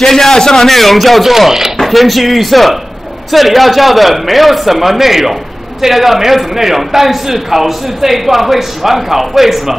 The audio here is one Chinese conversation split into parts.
接下来上的内容叫做天气预测，这里要教的没有什么内容，这个叫没有什么内容，但是考试这一段会喜欢考，为什么？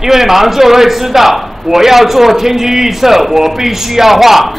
因为马上就会知道我要做天气预测，我必须要画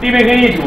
地面天气图，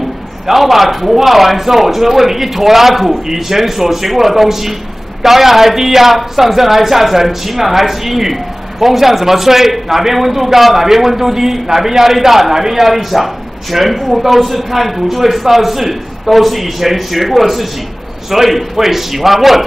然后把图画完之后，我就会问你一坨拉苦以前所学过的东西，高压还低压，上升还下沉，晴朗还是阴雨，风向怎么吹，哪边温度高，哪边温度低，哪边压力大，哪边压力小，全部都是看图就会知道的事，都是以前学过的事情，所以会喜欢问。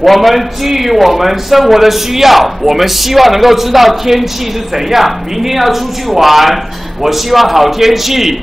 我们基于我们生活的需要，我们希望能够知道天气是怎样。明天要出去玩，我希望好天气。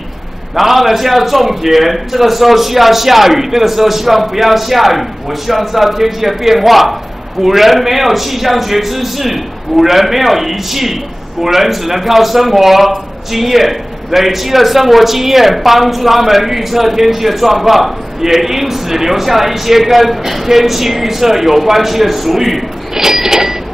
然后呢，现在种田，这个时候需要下雨，那个时候希望不要下雨。我希望知道天气的变化。古人没有气象学知识，古人没有仪器，古人只能靠生活经验。累积的生活经验帮助他们预测天气的状况，也因此留下了一些跟天气预测有关系的俗语。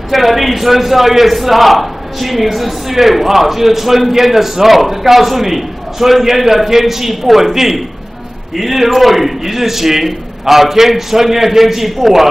这个立春是二月四号，清明是四月五号，就是春天的时候，就告诉你春天的天气不稳定，一日落雨一日晴啊，天春天的天气不稳。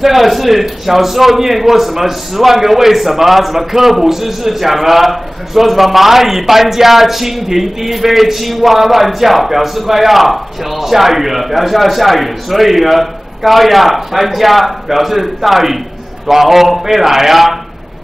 这个是小时候念过什么《十万个为什么》什么科普知识讲了，说什么蚂蚁搬家、蜻蜓低飞、青蛙乱叫，表示快要下雨了，表示要下雨。所以呢，高雅搬家表示大雨，短欧飞来啊。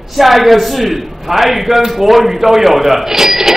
下一个是台语跟国语都有的，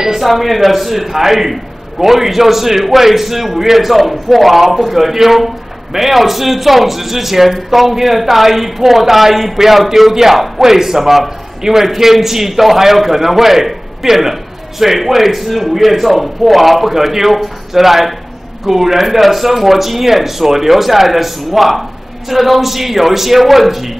这上面的是台语，国语就是未知五月粽，破而不可丢。没有吃粽子之前，冬天的大衣破大衣不要丢掉。为什么？因为天气都还有可能会变冷，所以未知五月粽，破而不可丢。再来，古人的生活经验所留下来的俗话，这个东西有一些问题。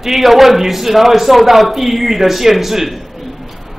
第一个问题是它会受到地域的限制，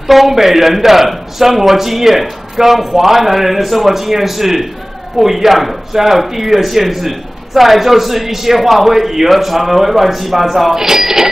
东北人的生活经验跟华南人的生活经验是不一样的，虽然有地域的限制。再就是一些话会以讹传讹，会乱七八糟。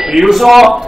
比如说，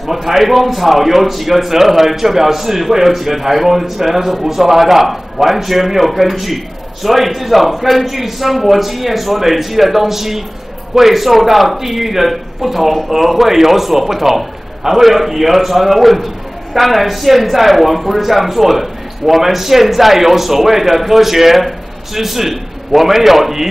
什么台风草有几个折痕，就表示会有几个台风，基本上是胡说八道，完全没有根据。所以这种根据生活经验所累积的东西，会受到地域的不同而会有所不同，还会有以讹传讹问题。当然，现在我们不是这样做的，我们现在有所谓的科学知识。我们有仪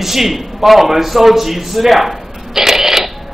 器帮我们收集资料，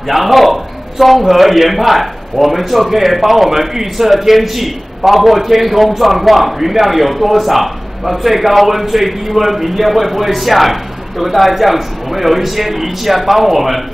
然后综合研判，我们就可以帮我们预测天气，包括天空状况、云量有多少，那最高温、最低温，明天会不会下雨，就大概这样子。我们有一些仪器来帮我们，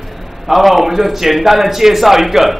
然后我们就简单的介绍一个。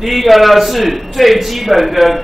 第一个呢是最基本的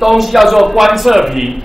东西，叫做观测屏。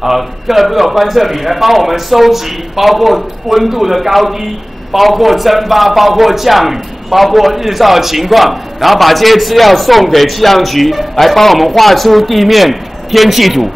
啊，各不同观测品来帮我们收集，包括温度的高低，包括蒸发，包括降雨，包括日照的情况，然后把这些资料送给气象局，来帮我们画出地面天气图。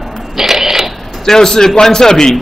这就是观测品。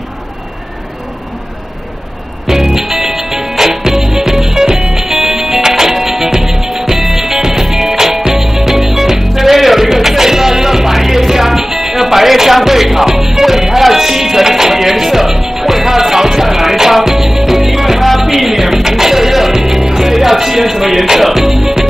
什么颜色？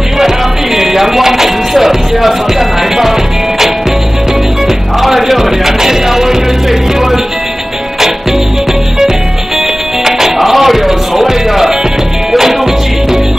因为它要避免阳光直射，所以要朝向哪一方？然后呢，就有量最高温跟最低温，然后有所谓的温度计，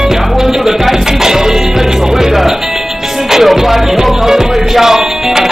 量温度的干湿球跟所谓的湿度有关，以后高中会教啊，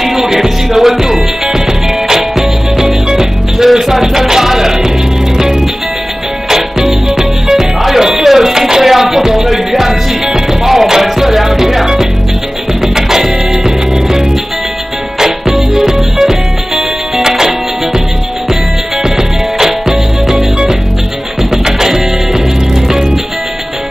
记录连续的温度，这是算蒸发的。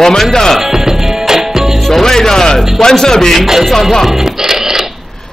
我们的所谓的观测屏的状况，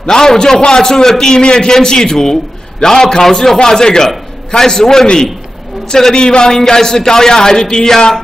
然后我就画出了地面天气图，然后考试就画这个，开始问你这个地方应该是高压还是低压，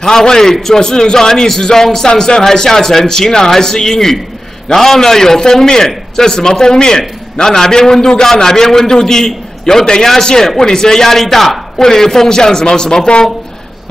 它会做顺时钟还逆时钟，上升还是下沉，晴朗还是阴雨，然后呢有封面，这什么封面？然后哪边温度高，哪边温度低？有等压线，问你谁的压力大，问你的风向什么什么风，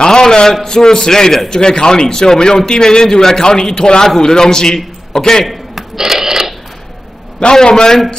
然后呢诸如此类的就可以考你。所以我们用地面天图来考你一拖拉苦的东西，OK。然后我们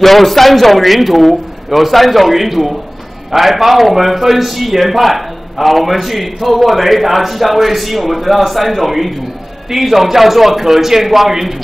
有三种云图，有三种云图来帮我们分析研判啊。我们去透过雷达、气象卫星，我们得到三种云图。第一种叫做可见光云图，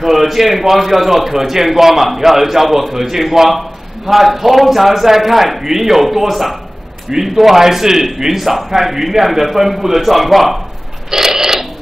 可见光就叫做可见光嘛，李老师教过可见光。它通常是在看云有多少，云多还是云少，看云量的分布的状况。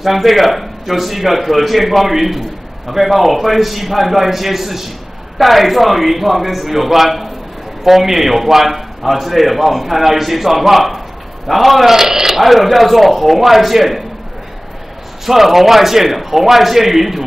像这个就是一个可见光云图，可以帮我分析判断一些事情。带状云通常跟什么有关？封面有关啊之类的，帮我们看到一些状况。然后呢，还有叫做红外线测红外线的红外线云图，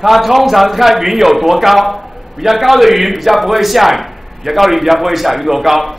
它通常是看云有多高，比较高的云比较不会下雨。比较高云比较不会下雨多高，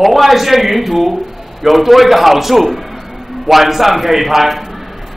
红外线云图有多一个好处，晚上可以拍，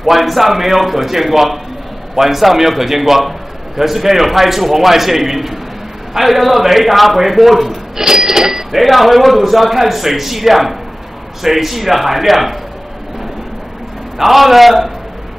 晚上没有可见光，晚上没有可见光，可是可以有拍出红外线云图。还有叫做雷达回波图，雷达回波图是要看水汽量，水汽的含量。然后呢，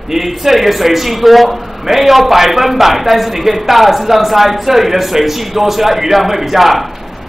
你这里的水汽多，没有百分百，但是你可以大致上猜这里的水汽多，所以它雨量会比较。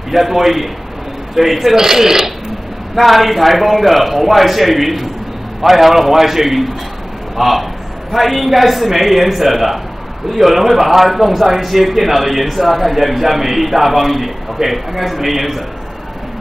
比较多一点，所以这个是纳利台风的红外线云图，纳利台湾的红外线云图，啊，它应该是没颜色的，可是有人会把它弄上一些电脑的颜色，它看起来比较美丽大方一点。OK，应该是没颜色。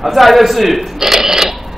啊，再来就是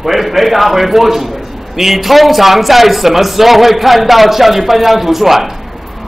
回雷达回波图，你通常在什么时候会看到像你翻张图出来？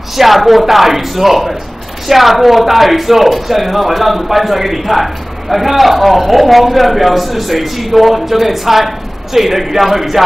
下过大雨之后，下过大雨之后，像你看把这张图搬出来给你看。来看到哦，红红的表示水汽多，你就可以猜这里的雨量会比较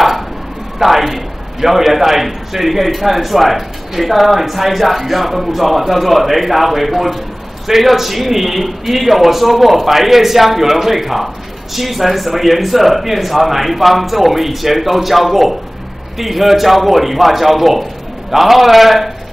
大一点，雨量会比较大一点，所以你可以看得出来，可以大家让你猜一下雨量分布状况，叫做雷达回波图。所以就请你第一个我说过，百叶箱有人会考，漆成什么颜色，面朝哪一方，这我们以前都教过，地科教过，理化教过。然后呢，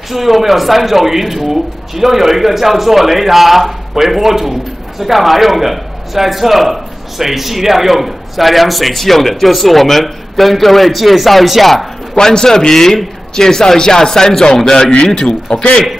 注意我们有三种云图，其中有一个叫做雷达回波图。是干嘛用的？是来测水气量用的，是来量水汽用的。就是我们跟各位介绍一下观测屏，介绍一下三种的云图。OK。